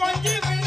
கொஞ்சம்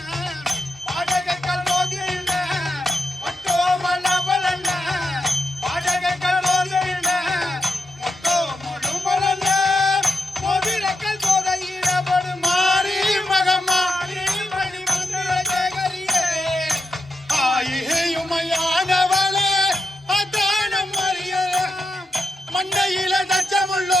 மண்டையில தச்சமுள்ளோ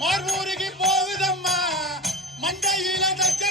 மார்பூருக்கு போகுதம்மா. மண்டையில தச்ச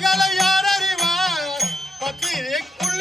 உண்மைகளை யார் அறிவார்? பத்திரிக்குள்